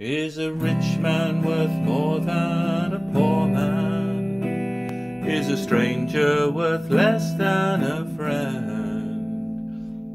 Is a rich man worth more than a poor man? Is a stranger worth less than a friend?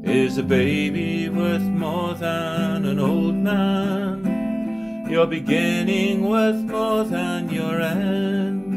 Is a baby worth more than an old man? Your beginning worth more than your end?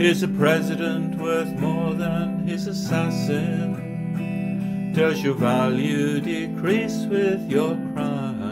Is a president worth more than his assassin? Does your value decrease with your crime?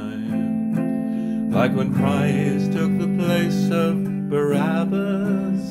Like when Christ took the place of Barabbas,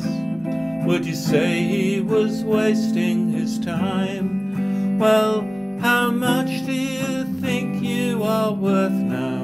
would you say he was wasting his time? Well, how much do you think you are worth now?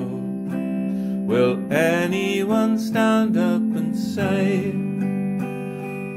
Will anyone stand up and say,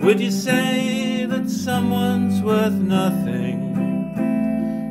Would you say that someone's worth nothing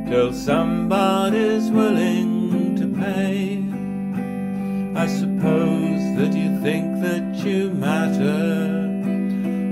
till somebody's willing to pay?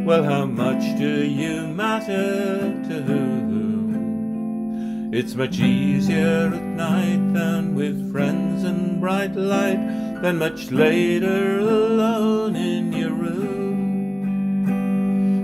Well, how much do you matter to whom? It's much easier at night than with friends and bright light, than much later alone in your room.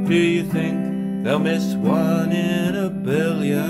Do you think they'll miss one in a billion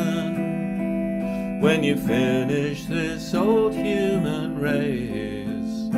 when you finish this old human race?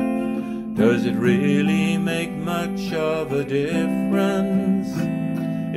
Does it really make much of a difference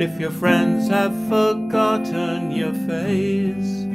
if your friends have forgotten your face?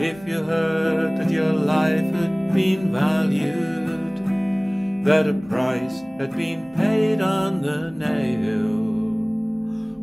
If you heard that your life had been valued, that a price had been paid on the nail,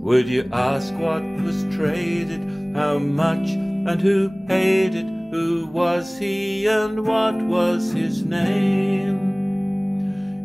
would you ask what was traded, how much, and who paid it? Who was he and what was his name?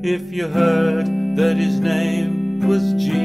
If you heard that his name was Jesus,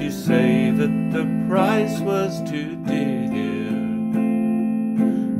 you say that the price was too dear?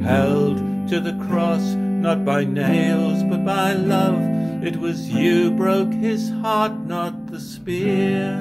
Held to the cross, not by nails, but by love, it was you broke his heart, not the spear.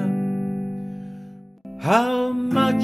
How much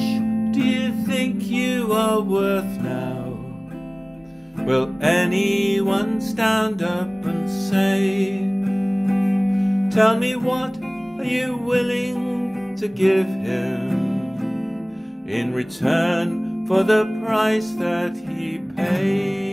do you think you are worth now? Will anyone stand up and say, Tell me what are you willing to give him in return for the price that he paid?